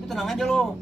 Lu tenang aja lo.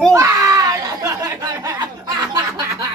Oh.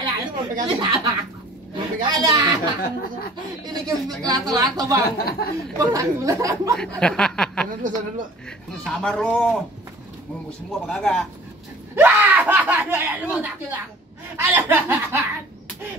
Ini mau pegang sini. Mau pegang sini. Ini game lato-lato bang. Bang Sana dulu, sana dulu. Lu sabar lo. Mau sembuh apa kagak? Bang sakit bang. Ada.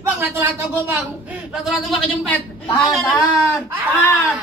Bang lato-lato gua bang. Lato-lato gua kejempet. Tahan, tahan, tahan.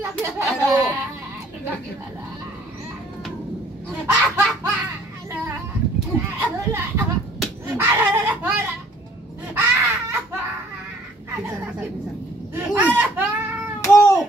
Sakit. Aduh. Sakit. Oh,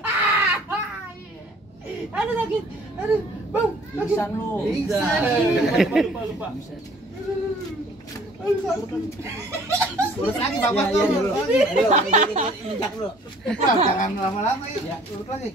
Aduh sakit. Aduh, bang. pingsan lu. Pingsan. Lupa, lupa, lupa. Urut lagi bapak Iya, tuh. iya, ini, ini, injak dulu. Wah, jangan lama-lama yuk. Ya. Urut lagi.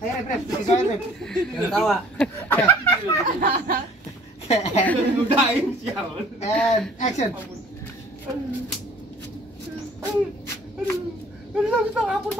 Ayo, Rep, Rep. Visual, Rep. Jangan tawa. Ludahin sial. And action. Aduh sakit bang, ampun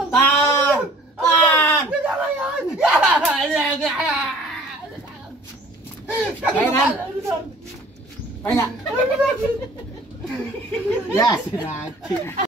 Ya, ya,